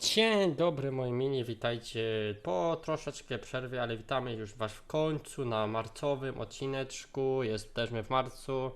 Dzień dobry moi mini, witajcie po troszeczkę przerwie, ale witamy już was w końcu na marcowym odcineczku, jesteśmy w marcu,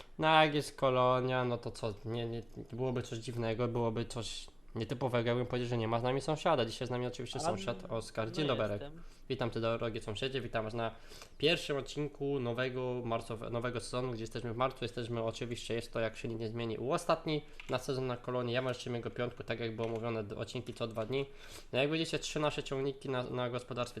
no jak jest kolonia, no to co, nie, nie, byłoby coś dziwnego, byłoby coś nietypowego, jakbym powiedział, że nie ma z nami sąsiada, dzisiaj z nami oczywiście A, sąsiad Oskar, dzień no dobry. jestem. Witam Cię drogie sąsiedzie, witam Was na pierwszym odcinku nowego, marcowe, nowego sezonu, gdzie jesteśmy w marcu. Jesteśmy oczywiście, jest to jak się nic nie zmieni, u ostatni na sezon na kolonii. Ja mam go piątku, tak jak było mówione, odcinki co dwa dni. No jak widzicie, trzy nasze ciągniki na, na gospodarstwie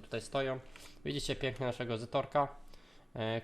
tutaj stoją. Widzicie pięknie naszego Zetorka,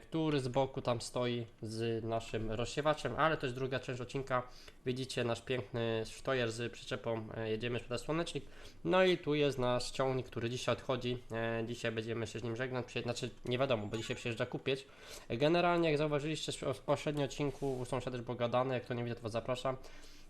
który z boku tam stoi z naszym rozsiewaczem, ale to jest druga część odcinka. Widzicie nasz piękny sztojer z przyczepą, e, jedziemy sprzedać słonecznik. No i tu jest nasz ciągnik, który dzisiaj odchodzi. E, dzisiaj będziemy się z nim żegnać. Znaczy, nie wiadomo, bo dzisiaj przyjeżdża kupieć. E, generalnie, jak zauważyliście w poprzednim odcinku, u sąsiada już było gadane, jak to nie widzę, to was zapraszam.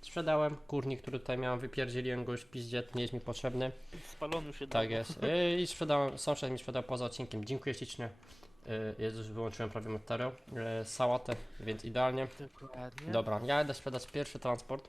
Sprzedałem kurnik, który tutaj miałem, wypierdzieliłem go już piździet, nie jest mi potrzebny. Spalony się Tak dawno. jest. E, I sprzedałem, sąsiad mi sprzedał poza odcinkiem. Dziękuję ślicznie. E, Jezus, wyłączyłem prawie materiał. E, sałatę, więc idealnie. Dokładnie. Dobra, ja idę sprzedać pierwszy transport.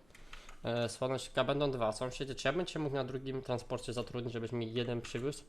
E, Słonecznika będą dwa. Sąsiedzie, czy ja bym cię mógł na drugim transporcie zatrudnić, żebyś mi jeden przywiózł?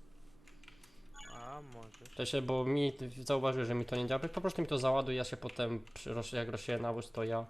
A może. To się, bo mi zauważył, że mi to nie działa. Po prostu mi to załaduj, ja się potem, przy, roz- jak rozsieję nawóz, to ja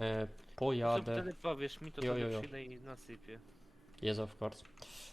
e, Co pojadę. wtedy powiesz mi, to Jo, sobie jo, jo. przyjdę i nasypię. Jest of course.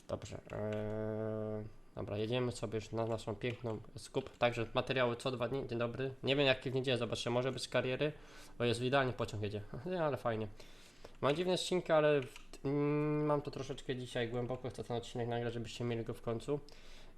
Dobrze. E, dobra, jedziemy sobie już na naszą piękną skup. Także materiały co dwa dni. Dzień dobry. Nie wiem jakie w niedzielę, zobaczcie, może być z kariery, bo jest idealnie pociąg jedzie. Nie, ale fajnie. Mam dziwne ścinki, ale mm, mam to troszeczkę dzisiaj głęboko. Chcę ten odcinek nagrać, żebyście mieli go w końcu.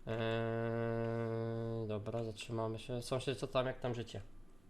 Eee, dobra, zatrzymamy się. Sąsiad, co tam, jak tam życie?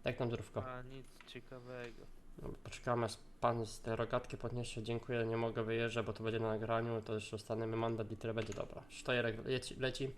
Jak tam zdrówko? A nic ciekawego. No, Poczekamy, aż pan z tej rogatki podniesie. Dziękuję, nie mogę wyjeżdżać, bo to będzie na nagraniu. To już dostaniemy mandat i tyle będzie dobra. Sztojerek leci. leci.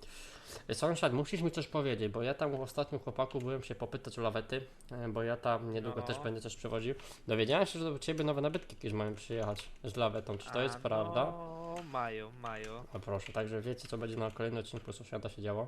E, Sąsiad, musisz mi coś powiedzieć, bo ja tam u ostatnim chłopaku byłem się popytać o lawety, e, bo ja tam niedługo No. też będę coś przewoził. Dowiedziałem się, że do ciebie nowe nabytki jakieś mają przyjechać z lawetą. Czy to A, jest prawda? No, mają, mają. No proszę, także wiecie co będzie na kolejnym odcinku sąsiada się działo.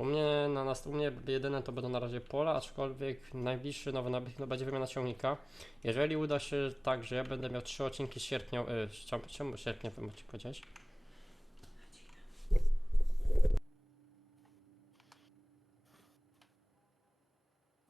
U mnie na nas, u mnie jedyne to będą na razie pola, aczkolwiek najbliższy nowy nabytek no, będzie wymiana ciągnika. Jeżeli uda się tak, że ja będę miał trzy odcinki sierpnia, y, czemu, czemu sierpnia macie powiedzieć?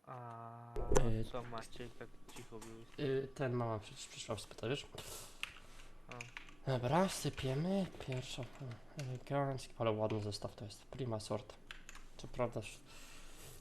A Y, co tak cicho? Y, ten mama przecież przyszła spytać, wiesz? Dobra, sypiemy. Pierwsza, elegancki, ale ładny zestaw to jest, prima sort. Co prawda,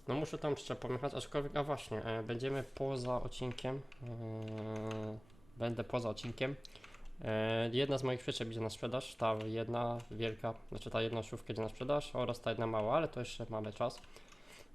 no muszę tam jeszcze pojechać, aczkolwiek, a właśnie, e, będziemy poza odcinkiem. E, będę poza odcinkiem. E, jedna z moich przyczep idzie na sprzedaż, ta jedna wielka, znaczy ta jedna szufka idzie na sprzedaż oraz ta jedna mała, ale to jeszcze mamy czas.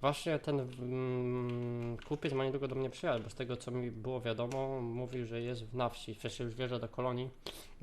Właśnie ten mm, kupiec ma niedługo do mnie przyjechać, bo z tego co mi było wiadomo, mówił, że jest na wsi, wcześniej już wjeżdża do kolonii.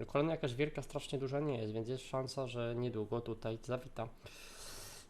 Kolonia jakaś wielka, strasznie duża nie jest, więc jest szansa, że niedługo tutaj zawita.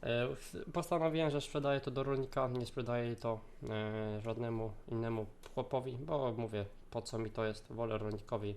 E, Postanowiłem, że sprzedaję to do rolnika, nie sprzedaję to e, żadnemu innemu chłopowi, bo mówię, po co mi to jest, wolę rolnikowi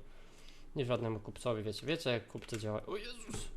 niż żadnemu kupcowi, wiecie, wiecie jak kupcy działają. O Jezus!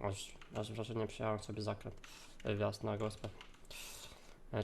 Aż, aż wrażenie przyjechałem sobie zakręt, e, wjazd na gospę.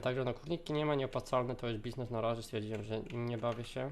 Także no kurniki nie ma, nieopłacalne, to jest biznes na razie, stwierdziłem, że nie bawię się.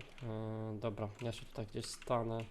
Dobra, ja się tutaj gdzieś stanę.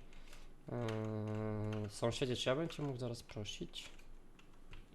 E, sąsiedzie, czy ja bym Cię mógł zaraz prosić?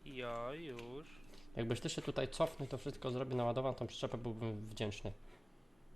Ja już. Jakbyś Ty się tutaj cofnął, to wszystko zrobię, naładował tą przyczepę, byłbym wdzięczny.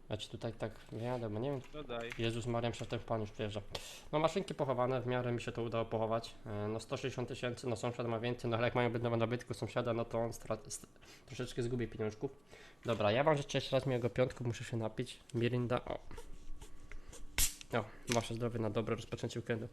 Ja Ci tutaj tak wyjadę, bo nie wiem, Dodaj. Jezus Maria, przecież ten Pan już przyjeżdża. No maszynki pochowane, w miarę mi się to udało pochować. E, No 160 tysięcy, no sąsiad ma więcej, no ale jak mają być nowe nabytku sąsiada, no to on troszeczkę zgubi pieniążków. Dobra, ja wam życzę jeszcze raz miłego piątku, muszę się napić. Mirinda, o. O, wasze zdrowie na dobre rozpoczęcie weekendu.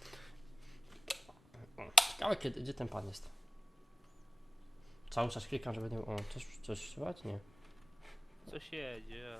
Ciekawe kiedy, gdzie ten Pan jest? Cały czas klikam, żeby nie... O, coś, coś słychać? Nie. Co się jedzie?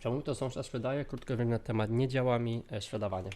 Czemu to sąsiad sprzedaje? Krótko wiem na temat. Nie działa mi e, sprzedawanie.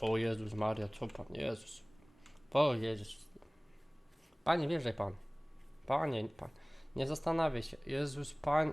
O Jezus Maria, co pan? Jezus. O Jezus. Panie, wierzaj pan. Panie, pan. Nie zastanawiaj się. Jezus, pan.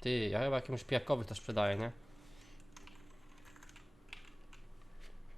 Ty, ja chyba jakiemuś pijakowi to sprzedaję, nie?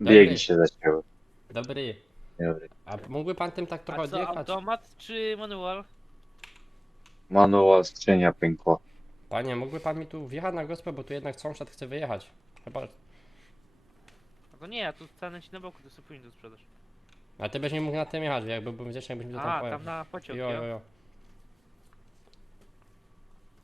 Biegi się zacięły. Dobry. Dobry. A mógłby pan tym tak trochę A co, odjechać? automat czy manual? Manual skrzynia pękła. Panie, mógłby pan mi tu wjechać na gospę, bo tu jednak sąsiad chce wyjechać. Chyba, No to nie, ja tu stanę ci na boku, to sobie później to sprzedasz. a ty byś nie mógł na tym jechać, jakby byłem wdzięczny, jakbyś mi to tam A, pojechał. tam na pociąg, Jo, jo? jo, jo.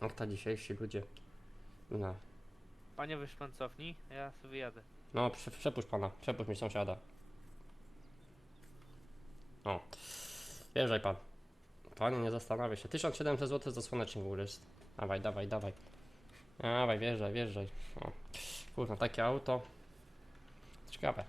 Jak ta dzisiejsi ludzie. No, Panie weź pan cofnij, a ja sobie jadę. no prze, przepuść pana, przepuść mi sąsiada. O, wjeżdżaj pan. Panie, nie zastanawiaj się. 1700 zł za słonecznik w ogóle jest. Dawaj, dawaj, dawaj. Dawaj, wjeżdżaj, wjeżdżaj. O, takie auto. Ciekawe.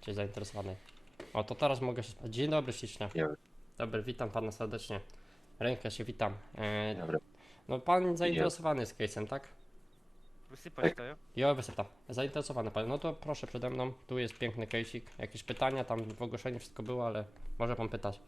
Cię zainteresowany. O, to teraz mogę się... spać. Dzień dobry, ślicznie. Dobry. Dobry, witam pana serdecznie. Rękę się witam. E, Dobra. no pan zainteresowany jest case'em, tak? Wysypać to, jo? Zainteresowany pan. No to proszę przede mną. Tu jest piękny case'ik. Jakieś pytania, tam w ogłoszeniu wszystko było, ale może pan pytać.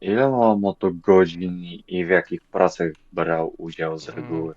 Ile ma motogodzin i w jakich pracach brał udział z Mm. reguły?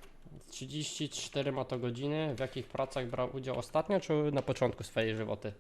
34 motogodziny. W jakich pracach brał udział ostatnio, czy na początku swojej żywoty?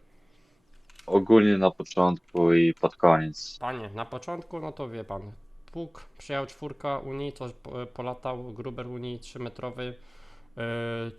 Ogólnie na początku i pod koniec. Panie, na początku, no to wie pan. Pług, przyjechał czwórka Unii, coś po- polatał, gruber Unii, 3-metrowy. Yy,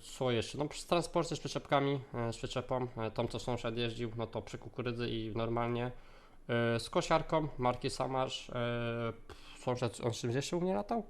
co jeszcze? No przy transporcie z przyczepkami, yy, z przyczepą, yy, tą co sąsiad jeździł, no to przy kukurydzy i normalnie. Z kosiarką, marki Samarz. Sąsiad, on z czymś jeszcze u mnie latał?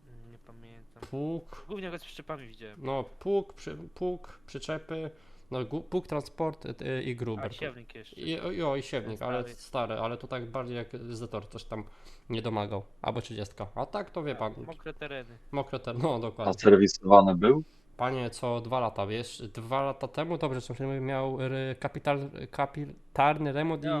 Mm, Nie pamiętam. Pług, Głównie go z przyczepami widziałem. no pług, przy, pług przyczepy, no pług, transport yy, i A gruber. siewnik jeszcze. I, o, i, i siewnik, ale Stary. stary, ale to tak bardziej jak Zetor coś tam nie domagał. Albo 30. A tak to wie pan, Mokre tereny. mokre te, no A dokładnie. serwisowany był? Panie, co dwa lata, wiesz, dwa lata temu, dobrze, sąsiad miał y, kapital, kapitalny remont Jo,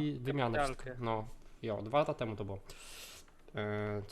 i wymianę. No, jo, dwa lata temu to było. E,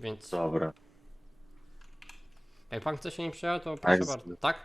więc Dobra. jak pan chce się nim przejechać, to proszę z- bardzo. Tak?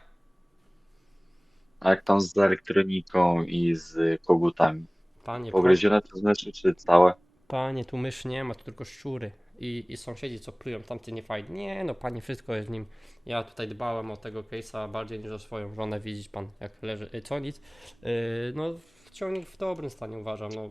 A jak tam z elektroniką i z kogutami? Panie, Pogryzione to znaczy, czy całe? Panie, tu mysz nie ma, tu tylko szczury. I, I sąsiedzi, co plują, tamty nie fajnie. Nie, no panie, wszystko jest w nim. Ja tutaj dbałem o tego case'a bardziej niż o swoją żonę. Widzieć pan, jak leży. Y, Co nic. Yy, no, ciągnik w dobrym stanie uważam. No,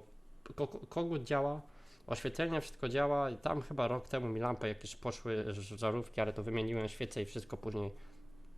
ko ko- kogut działa, oświetlenie wszystko działa. I tam chyba rok temu mi lampy jakieś poszły, ż- żarówki, ale to wymieniłem świece i wszystko później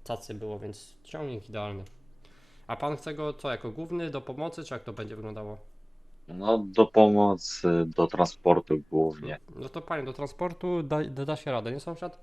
cacy było, więc ciągnik idealny. A pan chce go co, jako główny do pomocy, czy jak to będzie wyglądało? No, do pomocy, do transportu głównie. No to panie, do transportu da, da, da się radę, nie sąsiad?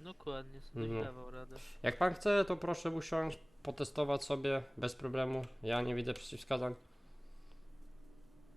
Dokładnie, sobie No. dawał radę. Jak pan chce, to proszę usiąść, potestować sobie bez problemu. Ja nie widzę przeciwwskazań.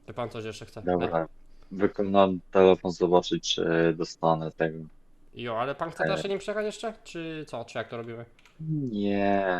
Czy pan coś jeszcze chce? Dobra. Wykonam telefon, zobaczyć, czy dostanę tego. Jo, ale pan chce E. dalej nim przejechać jeszcze? Czy co? Czy jak to robimy? Nie.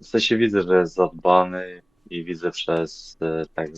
W sensie widzę, że jest zadbany i widzę przez e, tego.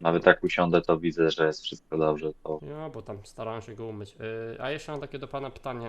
Nawet jak usiądę, to widzę, że jest wszystko dobrze. To Jo, bo tam starałem się go umyć. Yy, a jeszcze mam takie do pana pytanie.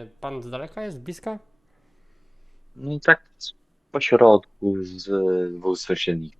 Yy, pan z daleka jest? Bliska? no tak po środku z dwóch sąsiednich.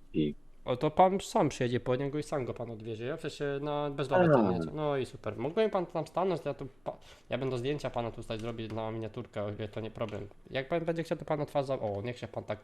O, to pan sam przyjedzie po niego i sam go pan odwiezie. Ja przecież na nie jedzie. No i super. Mógłby pan tam stanąć, ja tu pa... ja będę zdjęcia pana tutaj zrobić na miniaturkę, o ile to nie problem. Jak pan będzie chciał, to pan otwarza. O, niech się pan tak.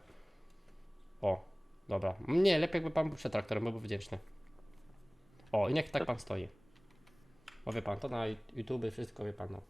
O, dobra. Nie, lepiej jakby pan był przed traktorem, byłby wdzięczny. O, i niech tak pan stoi. Bo wie pan, to na YouTube wszystko wie pan. No.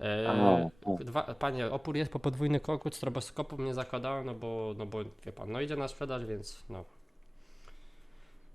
Eee, dwa, panie, opór jest po podwójny kokut, stroboskopu nie zakładałem, no bo, no bo wie pan, no idzie na sprzedaż, więc no.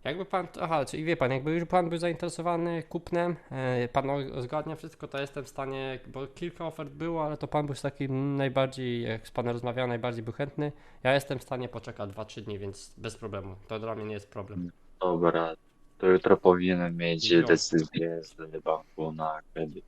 Jakby pan, aha, czyli wie pan, jakby już pan był zainteresowany kupnem, e, pan zgadnia wszystko, to jestem w stanie, bo kilka ofert było, ale to pan był z takim najbardziej, jak z panem rozmawiał, najbardziej był chętny. Ja jestem w stanie poczekać 2-3 dni, więc bez problemu. To dla mnie nie jest problem. Dobra, to jutro powinienem mieć decyzję z banku na kredyt.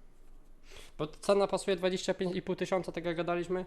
Bo cena pasuje 25,5 tysiąca, tak jak gadaliśmy?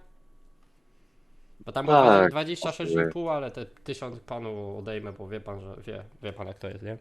Bo tam Tak, 26,5, ale te 1000 panu odejmę, bo wie pan, że wie, wie pan jak to jest, nie?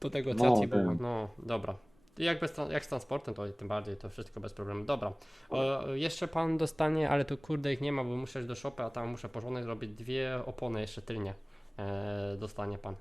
Do tego No, wiem. no dobra. Jak, bez, jak z transportem, to tym bardziej, to wszystko bez problemu. Dobra, o, jeszcze pan dostanie, ale tu kurde ich nie ma, bo muszę iść do shopy, a tam muszę porządek zrobić dwie opony jeszcze tylnie. E, dostanie pan.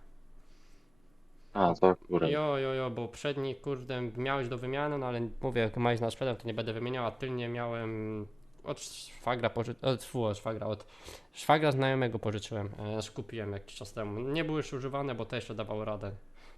A, to akurat. Jo, jo, jo, bo przedni, kurde, miałeś do wymiany, no ale mówię, jak masz na sprzedaż, to nie będę wymieniał, a tylnie miałem od szwagra pożyczyłem, od, fu, od szwagra, od szwagra znajomego pożyczyłem, e, skupiłem jakiś czas temu. Nie były już używane, bo też dawał radę.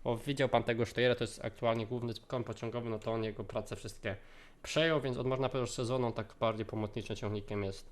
Bo widział pan tego Steyra, to jest aktualnie główny kąt pociągowy, no to on jego prace wszystkie przejął, więc od można powiedzieć sezoną tak bardziej pomocniczym ciągnikiem jest.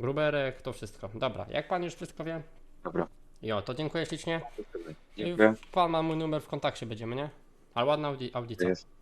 Gruberek, to wszystko. Dobra, jak pan już wszystko wie? Dobra. Jo, to dziękuję ślicznie. Dziękuję. I pan ma mój numer w kontakcie będziemy, nie? Ale ładna audi audica. Jest.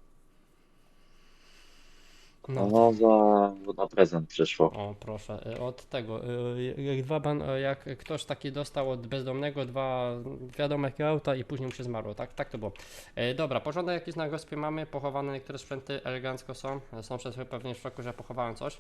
No. No za na prezent przyszło. O, proszę, y, od tego, y, jak dwa ban, y, jak ktoś taki dostał od bezdomnego dwa wiadomo jakie auta i później mu się zmarło, tak, tak to było. Y, Dobra, porządek jakiś na gospie mamy, pochowane niektóre sprzęty elegancko są, są przez pewnie w szoku, że pochowałem coś.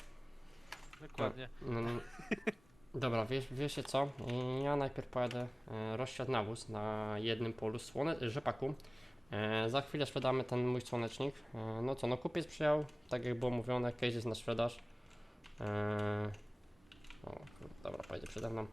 Dokładnie. Mm, Dobra, wiesz, wiecie co? Y, Ja najpierw pojadę e, rozsiać nawóz na jednym polu słone, rzepaku. E, za chwilę sprzedamy ten mój słonecznik. E, no co, no kupiec przyjął, tak jak było mówione, case jest na sprzedaż. E, o, dobra, pojedzie przede mną.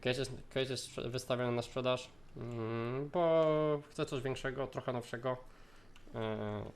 Case jest, case jest wystawiony na sprzedaż, mm, bo chcę coś większego, trochę nowszego.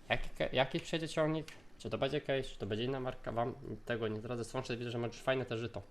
Jaki, jaki przyjedzie ciągnik? Czy to będzie case, czy to będzie inna marka? Wam tego nie zdradzę. Sąsiad widzę, że masz fajne te żyto.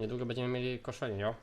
Niedługo będziemy mieli koszenie, jo?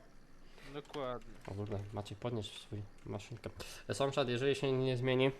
Dokładnie. O kurde, macie podnieść swój maszynkę. E, Sąsiad, jeżeli się nie zmieni,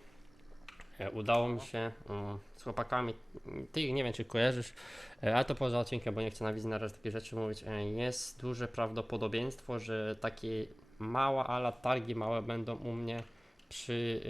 e, udało mi się mm, z chłopakami, ty ich nie wiem czy kojarzysz, e, ale to poza odcinkiem, bo nie chcę na wizji na razie takie rzeczy mówić, jest duże prawdopodobieństwo, że takie mała ala targi małe będą u mnie przy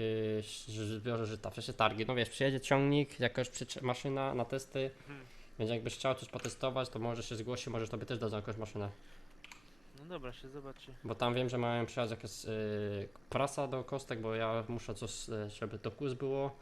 zbiorze żyta, w targi, no wiesz, przyjedzie ciągnik, jakaś maszyna na testy, Mhm. więc jakbyś chciał coś potestować, to może się zgłosi, może tobie też dadzą jakąś maszynę. Dobra, się zobaczy. Bo tam wiem, że mają przyjechać jakaś y, prasa do kostek, bo ja muszę coś, y, żeby to kus było.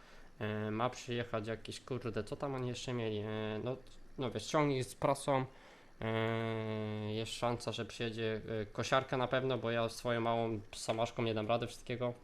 Y, ma przyjechać jakiś kurde, co tam oni jeszcze mieli? Y, no, no wiesz, ciągnik z prasą. Y, jest szansa, że przyjedzie y, kosiarka na pewno, bo ja swoją małą samaszką nie dam rady wszystkiego.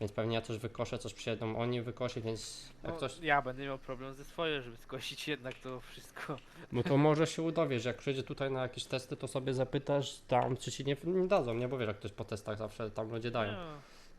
Więc pewnie ja coś wykoszę, coś przyjedą oni wykosi, więc jak No, coś. Ja będę miał problem ze swoje, żeby skosić jednak to wszystko. No to może się uda, wiesz, jak przyjdzie tutaj na jakieś testy, to sobie zapytasz tam, czy ci nie, nie dadzą, nie? Bo wiesz, jak ktoś po testach zawsze tam ludzie dają. No,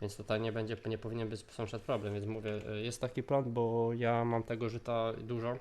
Więc tutaj nie będzie, nie powinien być sąsiad problem, więc mówię, y, jest taki plan, bo ja mam tego żyta dużo. Y,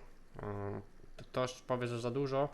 Ktoś powie, że za dużo,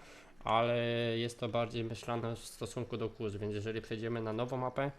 ale jest to bardziej myślane w stosunku do kóz, więc jeżeli przejdziemy na nową mapę,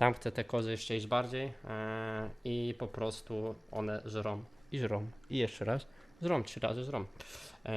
tam chcę te kozy jeszcze iść bardziej y, i po prostu one żrą. I żrą. I jeszcze raz. Żrą, trzy razy żrą. Y,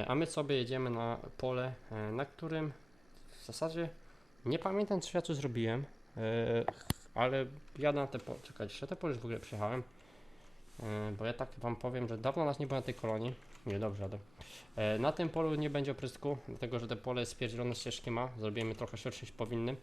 A my sobie jedziemy na pole, y, na którym w zasadzie nie pamiętam, czy ja coś zrobiłem, ale ja na te pole, czekajcie, te pole już w ogóle przyjechałem, e, bo ja tak wam powiem, że dawno nas nie było na tej kolonii, nie dobrze, jadę. E, Na tym polu nie będzie oprysku, dlatego że te pole spierdzielone ścieżki ma, zrobimy trochę szersze niż powinny,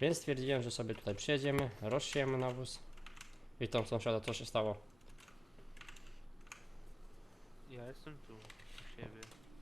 więc stwierdziłem, że sobie tutaj przyjedziemy, rozsiejemy nawóz. Witam sąsiada, co się stało? ja jestem tu u siebie.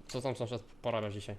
Co tam sąsiad porabiasz dzisiaj?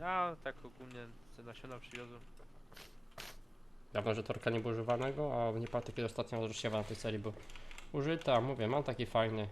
Ja tak ogólnie te nasiona przywiozłem. Dawno, że torka nie było używanego, a nie pamiętam kiedy ostatnio rozsiewa na tej serii był użyta, mówię, mam taki fajny.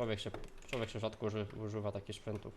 Człowiek się, człowiek się rzadko uży, używa takich sprzętów.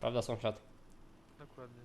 Prawda sąsiad? Dokładnie.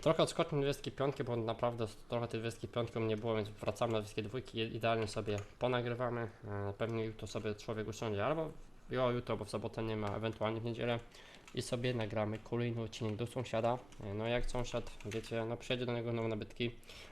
Trochę odskoczmy na 25, bo naprawdę trochę tej 25 nie było, więc wracamy na 22, idealnie sobie ponagrywamy. E, Pewnie jutro sobie człowiek usiądzie, albo jo, jutro, bo w sobotę nie ma, ewentualnie w niedzielę. I sobie nagramy kolejny odcinek do sąsiada. E, No jak sąsiad, wiecie, no przyjedzie do niego nowe nabytki.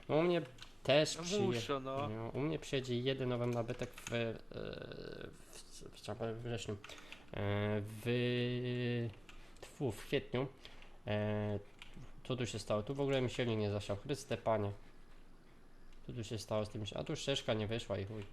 No u mnie też No no. No, u mnie przyjedzie jeden nowy nabytek w, e, w, w, powiedzieć wrześniu. E, W, tfu, w kwietniu. E, Co tu się stało? Tu w ogóle mi silnik nie zasiał. Chryste panie. Co tu się stało z tym? A tu ścieżka nie wyszła i chuj.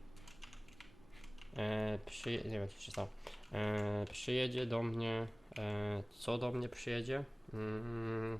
E, przyje... Nie wiem co się stało. E, przyjedzie do mnie. E, co do mnie przyjedzie? Mm,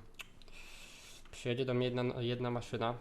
przyjedzie do mnie jedna, jedna maszyna.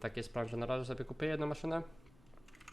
Tak jest plan, że na razie sobie kupię jedną maszynę.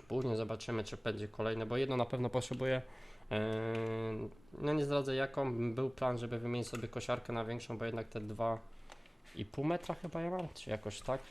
Później zobaczymy, czy będzie kolejne, bo jedno na pewno potrzebuję. Eee, No nie zdradzę jaką. Był plan, żeby wymienić sobie kosiarkę na większą, bo jednak te 2,5 metra chyba ja mam, czy jakoś tak.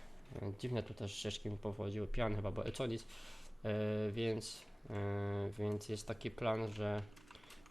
Eee, Dziwne tu też ścieżki mi powodziły, pian chyba, bo nic. Eee, Więc, więc jest taki plan, że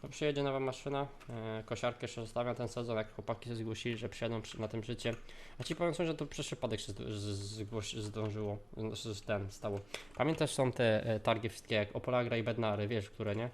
no przyjedzie nowa maszyna, eee, kosiarkę jeszcze zostawiam ten sezon, jak chłopaki się zgłosili, że przyjadą przy, na tym życie. A ci powiem, że to przez przypadek się z- zdążyło, z- z- ten stało. Pamiętasz są te e, targi wszystkie jak Opolagra i Bednary, wiesz, które nie?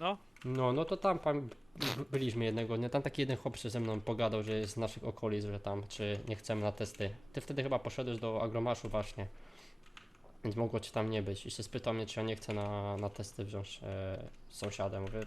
No, No, no to tam b- byliśmy jednego dnia. Tam taki jeden chłop się ze mną pogadał, że jest z naszych okolic, że tam, czy nie chcemy na testy. Ty wtedy chyba poszedłeś do Agromaszu właśnie. Więc mogło cię tam nie być. I się spytał mnie, czy ja nie chcę na, na testy wziąć e, sąsiada. Mówię,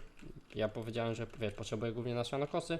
ja powiedziałem, że wiesz, potrzebuję głównie nasionokosy,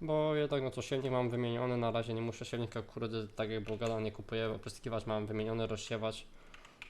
bo jednak no to silnik mam wymieniony, na razie nie muszę silnika, kurde, tak jak było nie kupuję, opryskiwacz mam wymieniony, rozsiewacz.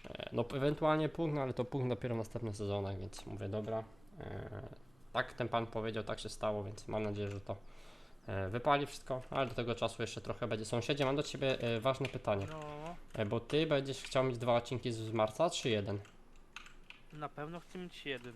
E, no ewentualnie punkt, no ale to punkt dopiero w następnych sezonach, więc mówię, dobra. E, tak ten pan powiedział, tak się stało, więc mam nadzieję, że to wypali wszystko, ale do tego czasu jeszcze trochę będzie. Sąsiedzie, mam do ciebie e, ważne pytanie. No, E, Bo ty będziesz chciał mieć dwa odcinki z marca, czy jeden? na pewno chcę mieć jeden.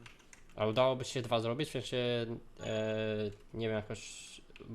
A udałoby się dwa zrobić? W sensie, e, nie wiem, jakoś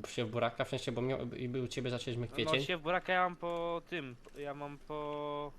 się w buraka, w sensie, bo miał, i był u ciebie zaczęliśmy No kwiecień. się w buraka ja mam po tym, ja mam po...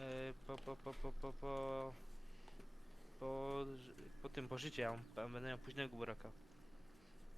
e, Po, po, po, po, po, po... Po, ży- po tym, po życie ja mam, będę miał późnego buraka.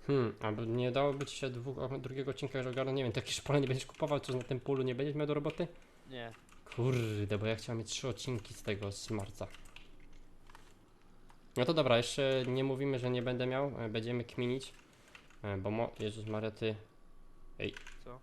Hmm, albo nie dałoby ci się dwóch, drugiego odcinka, że ogarnę, nie wiem, takie szpole nie będziesz kupował, co na tym polu nie będziesz miał do roboty? Nie, Kurde, bo ja chciałem mieć trzy odcinki z tego, z marca. No to dobra, jeszcze nie mówimy, że nie będę miał, e, będziemy kminić, e, bo mo... Jezus Maria, ty... Ej. Co?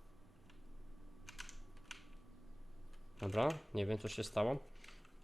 Dobra, nie wiem co się stało.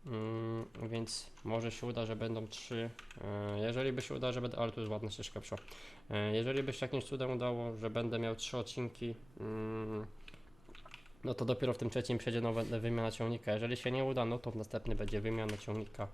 Mm, więc może się uda, że będą trzy. E, jeżeli by się udało, że będę. Ale tu jest ładna ścieżka pszła. E, jeżeli by się jakimś cudem udało, że będę miał trzy odcinki, mm, no to dopiero w tym trzecim przejdzie nowa wymiana ciągnika. Jeżeli się nie uda, no to w następny będzie wymiana ciągnika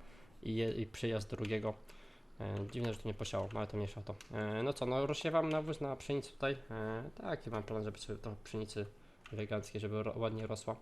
i, je, i przyjazd drugiego. E, dziwne, że tu nie posiało, ale to mniejsza to. No co, no rozsiewam nawóz na pszenicę tutaj. Taki mam plan, żeby sobie trochę pszenicy eleganckiej, żeby ro, ładnie rosła.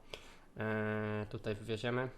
Tutaj wywieziemy.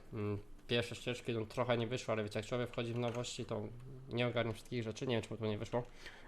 Mm, Pierwsze ścieżki no, trochę nie wyszło, ale wiecie, jak człowiek wchodzi w nowości, to nie ogarnie wszystkich rzeczy. Nie wiem, czemu to nie wyszło.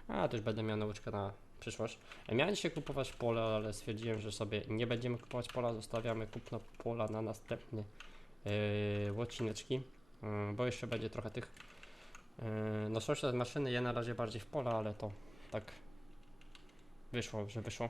A też będę miał nauczkę na przyszłość. E, Miałem dzisiaj kupować pole, ale stwierdziłem, że sobie nie będziemy kupować pola, zostawiamy kupno pola na następny yy, odcineczki, yy, bo jeszcze będzie trochę tych. Yy, no sąsiad maszyny je na razie bardziej w pola, ale to tak wyszło, że wyszło.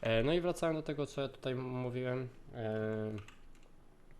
E, No i wracając do tego, co ja tutaj mówiłem, e,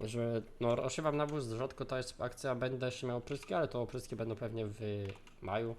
że no osiewam nawóz, rzadko to jest akcja, będę jeszcze miał opryski, ale to opryski będą pewnie w maju,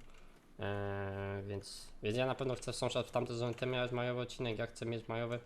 e, więc, więc ja na pewno chcę sąsiad w tamtym sezonie, miałeś majowy odcinek, ja chcę mieć majowy,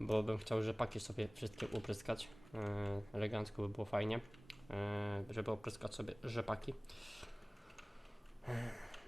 bo bym chciał rzepaki sobie wszystkie upryskać, e, elegancko by było fajnie, e, żeby opryskać sobie rzepaki.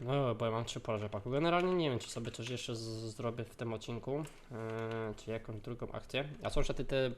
No, bo ja mam trzy pola rzepaku. Generalnie nie wiem, czy sobie coś jeszcze zrobię w tym odcinku, e, czy jakąś drugą akcję. A są jeszcze ty te,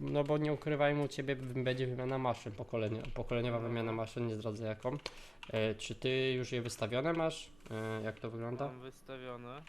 no bo nie ukrywajmy, u Ciebie będzie wymiana maszyn, pokolenie, pokoleniowa wymiana maszyn, nie zdradzę jaką. E, czy Ty już je wystawione masz? E, jak to wygląda? mam wystawione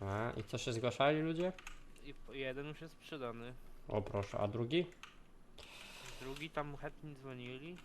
A, I co się zgłaszali ludzie? i jeden już jest sprzedany. O proszę, a drugi? Drugi tam chętni dzwonili,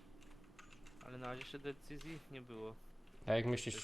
ale na razie jeszcze decyzji nie było. A jak myślisz,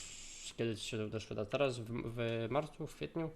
kiedy Ci się uda sprzedać? Teraz w, w marcu, w kwietniu?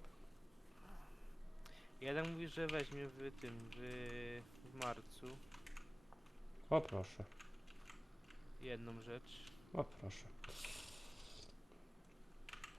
Jeden mówi, że weźmie w tym, w, w marcu O proszę, jedną rzecz. o proszę.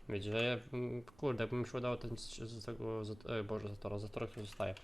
Wiecie, że ja, mm, kurde, jakby mi się udało ten z, z tego, z, e, Boże, Zatora, Zatora który zostaje.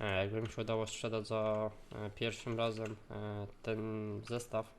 E, jakby mi się udało sprzedać za e, pierwszym razem e, ten zestaw,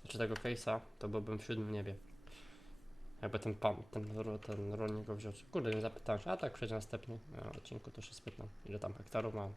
znaczy tego case'a, to byłbym w siódmym niebie. Jakby ten pan, ten, ten rolnik go wziął. Kurde, nie zapytałem się, a tak przejdzie następny e, odcinku, to się spytam, ile tam hektarów mam.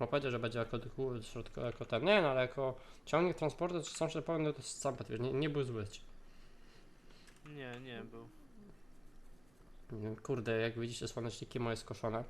No powiedział, że będzie jako, środko, jako ten, nie no, ale jako ciągnik transportu, czy sąsiad powiem, no to sam wiesz, nie, nie był zły. Nie, nie był. Kurde, jak widzicie, słoneczniki moje skoszone.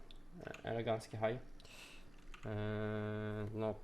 E, Eleganckie haj. Eee, no,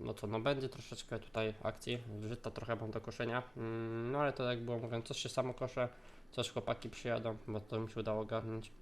no to no będzie troszeczkę tutaj akcji. Żyta trochę mam do koszenia. Mm, no ale to jak było mówiłem, coś się samo koszę, coś chłopaki przyjadą, bo to mi się udało ogarnąć.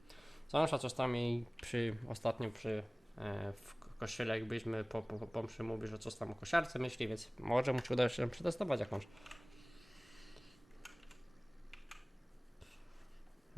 Sąsiad czasami przy, ostatnio przy e, w kościele, jak byliśmy po, po, po mówi, że coś tam o kosiarce myśli, więc może mu się uda się przetestować jakąś.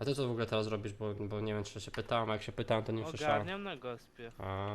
A ty co w ogóle teraz robisz, bo, bo nie wiem czy się pytałem, a jak się pytałem to nie usłyszałem. Ogarniam na gospie. A,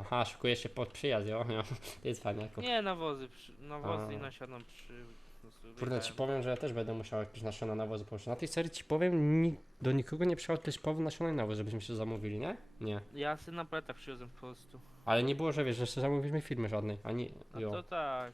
Aha, szykuje się pod przyjazd, jo? jo. To jest Nie, nawozy, przy, nawozy i A. nasiona przy... prostu Kurde, ci wyjechałem. powiem, że ja też będę musiał jakieś nasiona nawozu położyć. Na tej serii ci powiem, ni do nikogo nie przyszedł też powód nasiona i nawóz, żebyśmy się zamówili, nie? Nie. Ja sobie na pletach przywiozłem po prostu. Ale nie było, że wiesz, że jeszcze zamówiliśmy firmy żadnej, ani No jo. to tak.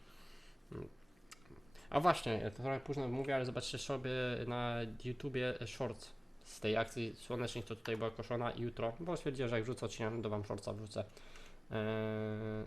A właśnie, to trochę późno mówię, ale zobaczcie sobie na YouTubie shorts z tej akcji słonecznej, co tutaj była koszona i jutro, bo stwierdziłem, że jak wrzucę odcinek, to wam shortsa wrzucę.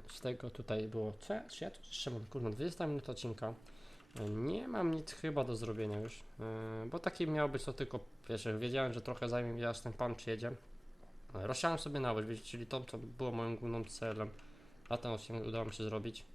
z tego tutaj było. Czy ja tu jeszcze mam? Kurno, 20 minut odcinka. E, Nie mam nic chyba do zrobienia już, e, bo taki miał być to tylko, wiesz, wiedziałem, że trochę zajmie mi aż ten pan przyjedzie. Rozsiałem sobie na wiecie, czyli to, co było moim głównym celem. A ten odcinek udało mi się zrobić.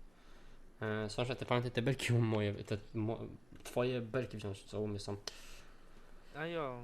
E, Sąsiad, ty pamiętaj te belki moje, te mo, twoje belki wziąć, co u mnie są. A jo,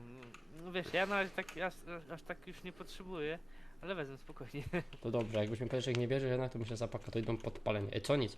no wiesz, ja na razie tak, aż, aż tak już nie potrzebuję, ale wezmę spokojnie. To dobrze, jakbyś mi powiedział, że ich nie bierze jednak, to myślę zapaka, to idą pod palenie. E, co nic,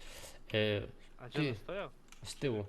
e, A gdzie Ty. one stoją? z tyłu.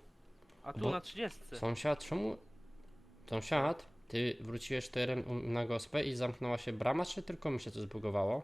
A tu Bo- na 30. Sąsiad, czemu? Sąsiad, ty wróciłeś terem u- na gospę i zamknęła się brama, czy tylko mi się to zbugowało?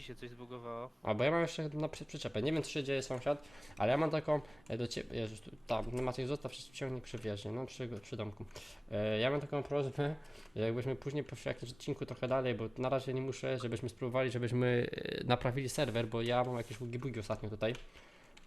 Ci się coś zbugowało. A bo ja mam jeszcze na przy- przyczepę. Nie wiem, co się dzieje, sąsiad, ale ja mam taką e, do ciebie. Jezus, tu- tam, no Maciek, zostaw przy ciągnik przy wjeździe, no przy, przy domku. E, ja mam taką prośbę, jakbyśmy później po jakimś odcinku trochę dalej, bo na razie nie muszę, żebyśmy spróbowali, żebyśmy e, naprawili serwer, bo ja mam jakieś bugi bugi ostatnio tutaj.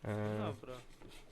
E, Dobra.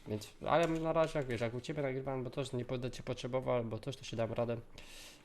Więc, ale na razie jak wiesz, jak u Ciebie nagrywam, bo też nie będę Cię potrzebował, albo też to się dam radę.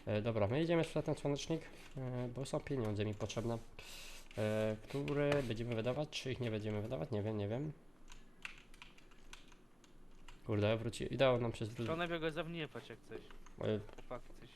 E, dobra, my idziemy sprzedać ten słonecznik, e, bo są pieniądze mi potrzebne, e, które będziemy wydawać, czy ich nie będziemy wydawać, nie wiem, nie wiem. Kurde, wróci, udało nam się zwrócić. To najpierw go zawniepać jak coś. E, Chłopaki coś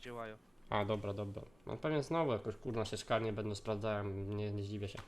działają. A, dobra, dobra. No pewnie znowu jakoś kurna się szkarnie będą sprawdzałem, nie, nie zdziwię się,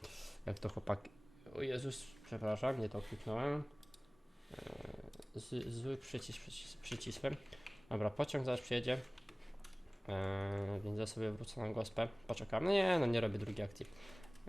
jak to chłopaki... O Jezus, przepraszam, nie to kliknąłem. Eee, z, zły przycisk, przycis, przyciskiem. Dobra, pociąg zaraz przyjedzie. Eee, więc ja sobie wrócę na gospę, poczekam. No nie, no nie robię drugiej akcji.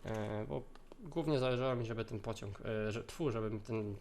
Eee, bo głównie zależało mi, żeby ten pociąg, e, że, tfu, żeby ten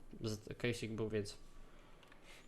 case'ik był, więc...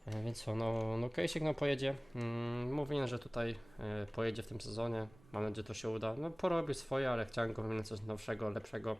E, Więc co, no, no Kejsik no pojedzie. Mm, mówiłem, że tutaj e, pojedzie w tym sezonie. Mam nadzieję, że to się uda. No porobił swoje, ale chciałem go wymienić coś nowszego, lepszego.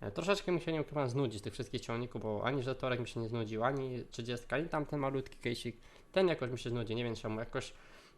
E, troszeczkę mi się nie ukrywam znudzi z tych wszystkich ciągników, bo ani Żetorek mi się nie znudził, ani 30, ani tamten malutki Kejsik. Ten jakoś mi się znudzi, nie wiem czemu. Jakoś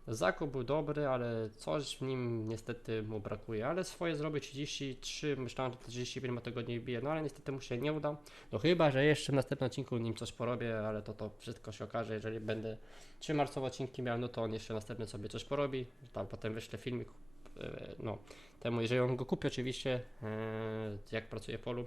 zakup był dobry, ale coś w nim niestety mu brakuje. Ale swoje zrobię 33, myślałem, że 35 ma tygodni bije, no ale niestety mu się nie uda. No chyba, że jeszcze w następnym odcinku nim coś porobię, ale to to wszystko się okaże, jeżeli będę trzy marcowe odcinki miał, no to on jeszcze następny sobie coś porobi, tam potem wyślę filmik, e, no temu, jeżeli on go kupi oczywiście, e, jak pracuje polu,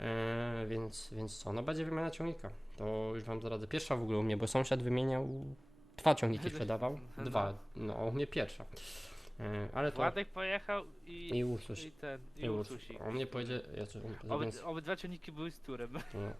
e, więc, więc co, no będzie wymiana ciągnika, to już wam zdradzę, pierwsza w ogóle u mnie, bo sąsiad wymieniał, dwa ciągniki sprzedawał, No. dwa, no u mnie pierwsza, e, ale to Władek pojechał i, i Ursus, i ten, i, i Ursus, Ursusik. on mnie pojedzie, ja Oby, więc, obydwa ciągniki były z turem. no,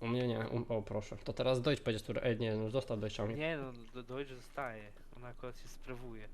u mnie nie, u, o proszę, to teraz Deutsch będzie, który, ej nie, no został Deutsch ciągnik. Nie no, do zostaje. Ona akurat się sprawuje.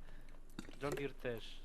John Deere też.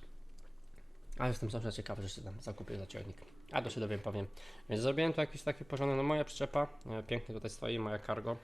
Ale jestem zawsze ciekawy, że się tam zakupię za ciągnik. A to się dowiem, powiem. Więc zrobiłem tu jakiś taki porządek, no moja przyczepa, e, pięknie tutaj stoi, moja cargo.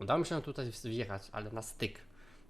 Udało mi się tutaj wjechać, ale na styk.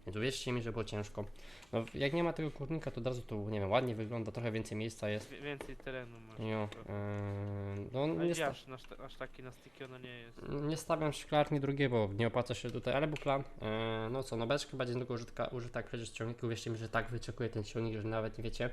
Więc uwierzcie mi, że było ciężko. No jak nie ma tego kurnika, to od razu tu, nie wiem, ładnie wygląda, trochę więcej miejsca jest. Wie- Więcej terenu masz. Jo, e, no nie, sta- aż, aż, aż taki na styki ono nie jest. nie stawiam szklarni drugiej, bo nie opłaca się tutaj, ale plan. E, no co, no beczka będzie tylko użytka, użyta jak przecież ciągniku, uwierzcie mi, że tak wyczekuję ten ciągnik, że nawet nie wiecie.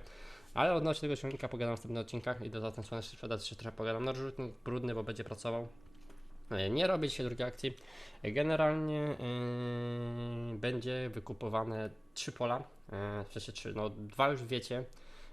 Ale odnośnie tego ciągnika pogadam w następnych odcinkach i do za ten słoneczny sprzedać się trochę pogadam. No rzutnik brudny, bo będzie pracował. E, Nie robi się drugiej akcji. Generalnie yy, będzie wykupowane trzy pola. E, w sensie trzy, no dwa już wiecie,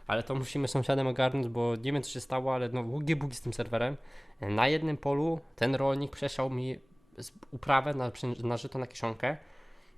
ale to musimy sąsiadem ogarnąć, bo nie wiem co się stało, ale no bugi z tym serwerem. Na jednym polu ten rolnik przesiał mi uprawę na, na żyto na kiszonkę.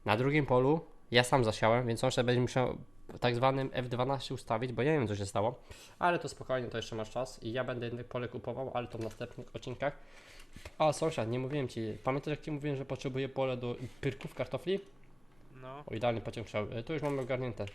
Na drugim polu ja sam zasiałem, więc sąsiad będzie musiał tak zwanym F12 ustawić, bo ja nie wiem co się stało, ale to spokojnie, to jeszcze masz czas i ja będę jedno pole kupował, ale to w następnych odcinkach. A sąsiad, nie mówiłem ci, pamiętasz jak ci mówiłem, że potrzebuję pole do pyrków kartofli? No. O, idealny pociąg chciał. E, Tu już mamy ogarnięte.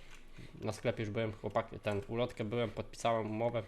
Na sklepie już byłem, chłopaki, ten, ulotkę byłem, podpisałem umowę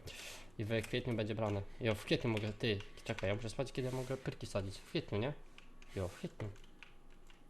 i w kwietniu będzie brane. Jo, w kwietniu mogę, ty, czekaj, ja muszę sprawdzić kiedy ja mogę pyrki sadzić. W kwietniu, nie? Jo, w kwietniu.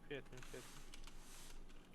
Świetnie, świetnie.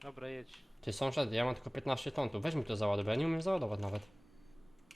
Dobra, jedź. Ty sąsiad, ja mam tylko 15 ton, tu weź mi to załaduj, bo ja nie umiem załadować nawet.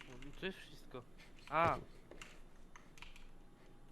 No, To jest wszystko. A!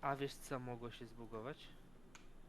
A wiesz co mogło się zbugować?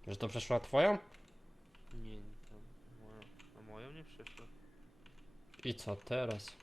Że to przeszła twoją? Nie, no, moją, no moją nie przeszło. I co teraz?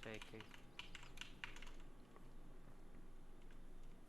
Czekaj.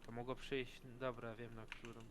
To mogło przyjść, dobra, wiem na którą.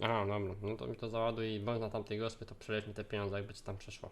Aha, dobra, no to mi to załaduj i bądź na tamtej gospie, to przeleź mi te pieniądze, jakby ci tam przeszło.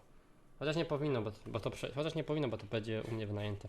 Chociaż nie powinno, bo, bo to prze, chociaż nie powinno, bo to będzie u mnie wynajęte.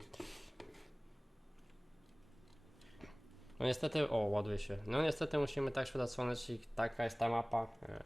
No niestety, o, ładuje się. No niestety musimy tak szkoda słonecznik, taka jest ta mapa. E,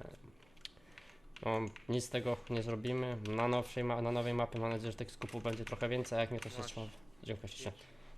No, nic z tego nie zrobimy. Na, nowszej ma- na nowej mapie mam nadzieję, że tych skupów będzie trochę więcej, a jak nie to się trzyma. Dziękuję ślicznie.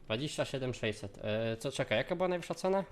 27 600. E, co, czekaj, jaka była najwyższa cena?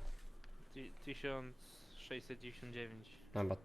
Ty- 1699. Dobra,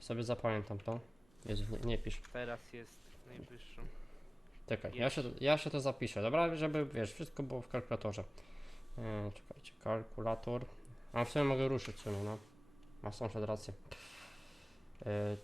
sobie zapamiętam to. Jezu, nie, nie pisz. Teraz jest najwyższą. Czekaj, ja się, ja się to zapiszę, dobra? Żeby, wiesz, wszystko było w kalkulatorze. E, czekajcie, kalkulator. A w sumie mogę ruszyć w sumie, no. Ma sąsiad rację. E,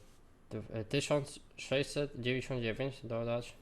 dw- e, 1699 dodać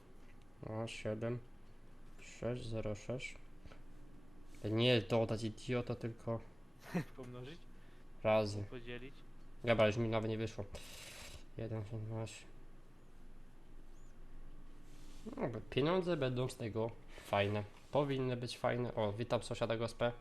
no, 7 606 E, Nie dodać idiota, tylko Pomnożyć? razy. Podzielić? Dobra, już mi nawet nie wyszło. 1, 17. No, pieniądze będą z tego fajne. Powinny być fajne. O, witam sąsiada gospę.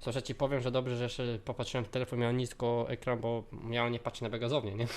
Sąsiad ci powiem, że dobrze, że jeszcze popatrzyłem w telefon, miał nisko ekran, bo miał nie patrzeć na begazownię, nie?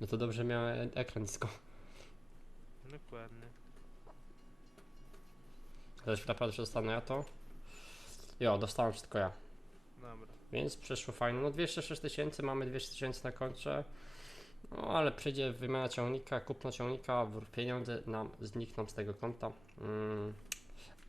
No to dobrze miał ekran nisko. Dokładnie. Też naprawdę, że dostanę ja to. Jo, dostałem wszystko ja. Dobra. Więc przyszło fajnie. No 206 tysięcy, mamy 200 tysięcy na koncie. No ale przyjdzie wymiana ciągnika, kupno ciągnika, pieniądze nam znikną z tego konta. Mm,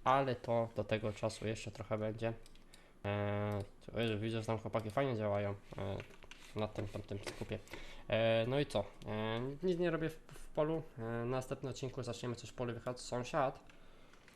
ale to do tego czasu jeszcze trochę będzie. Eee, widzę, że tam chłopaki fajnie działają e, na tym, tym, tym skupie. E, no i co? E, nic nie robię w, w polu. E, na następnym odcinku zaczniemy coś w polu wychać sąsiad.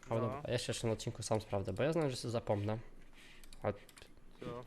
O, No, dobra, jeszcze jeszcze na odcinku sam sprawdzę, bo ja znam, że sobie zapomnę. co?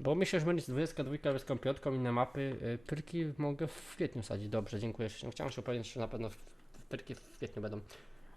Bo myślę, że będzie 22 z piątką inne mapy. Y, Pyrki mogę w kwietniu sadzić. Dobrze, dziękuję. Chciałem się upewnić, że na pewno w- w pyrki w kwietniu będą.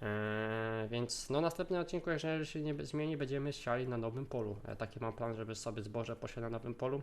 Eee, więc no następnym odcinku, jeżeli się nie zmieni, będziemy siali na nowym polu. E, taki mam plan, żeby sobie zboże posiać na nowym polu,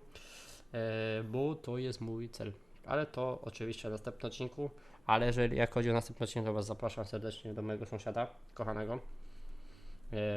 e, bo to jest mój cel. Ale to oczywiście w następnym odcinku. Ale jeżeli jak chodzi o następny odcinek, to Was zapraszam serdecznie do mojego sąsiada, kochanego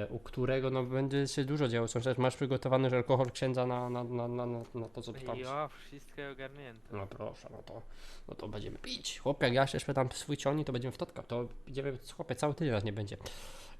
u którego no, będzie się dużo działo. Sąsiad, masz przygotowany że alkohol księdza na, na, na, na, na, to, co tam Ja, wszystko ogarnięte. No proszę, no to, no to będziemy pić. Chłopie, jak ja się spytam swój ciągnik, to będziemy w totka. To idziemy, chłopie, cały tydzień nas nie będzie.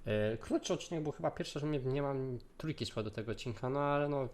E, krótszy odcinek był chyba pierwszy, że nie, nie mam trójki szła do tego odcinka, no ale no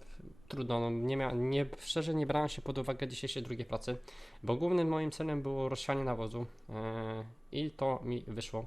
trudno, no, nie, mia, nie szczerze nie brałem się pod uwagę dzisiejszej drugiej pracy, bo głównym moim celem było rozsianie nawozu e, i to mi wyszło.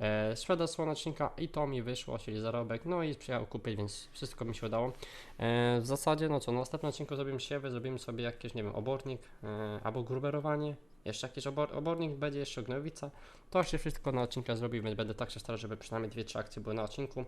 E, sprzedaż słonecznika i to mi wyszło, czyli zarobek, no i przyjechał kupić, więc wszystko mi się udało. E, w zasadzie, no co, na następnym odcinku zrobimy siewy, zrobimy sobie jakieś, nie wiem, obornik e, albo gruberowanie. Jeszcze jakiś obor, obornik będzie, jeszcze gnojowica. To się wszystko na odcinkach zrobi, więc będę tak się starał, żeby przynajmniej dwie, trzy akcje były na odcinku.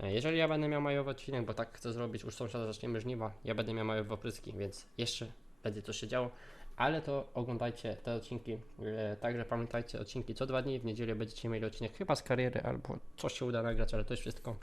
E, jeżeli ja będę miał majowy odcinek, bo tak chcę zrobić, już sąsiada zaczniemy żniwa, ja będę miał majowe opryski, więc jeszcze będzie to się działo. Ale to oglądajcie te odcinki. E, także pamiętajcie, odcinki co dwa dni. W niedzielę będziecie mieli odcinek chyba z kariery, albo coś się uda nagrać, ale to jest wszystko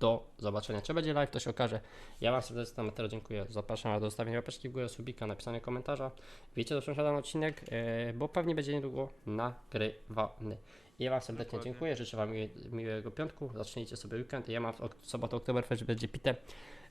do zobaczenia. Czy będzie live, to się okaże. Ja Wam serdecznie za materiał dziękuję. Zapraszam do zostawienia łapeczki w górę, subika, napisania komentarza. Wiecie do sąsiada na odcinek, e, bo pewnie będzie niedługo nagrywany. Ja Wam serdecznie Dokładnie. dziękuję. Życzę Wam miłe, miłego piątku. Zacznijcie sobie weekend. Ja mam w ok- sobotę Oktoberfest, będzie pite.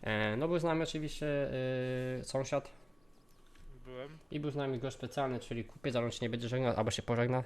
E, no był z nami oczywiście e, sąsiad Byłem. i był z nami gość specjalny, czyli kupiec, ale on się nie będzie żegnał, albo się pożegna.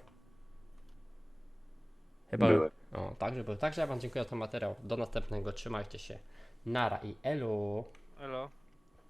Chyba. Były. O, także był. Także ja Wam dziękuję za ten materiał. Do następnego. Trzymajcie się. Nara i elu. Elo.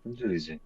Dzień.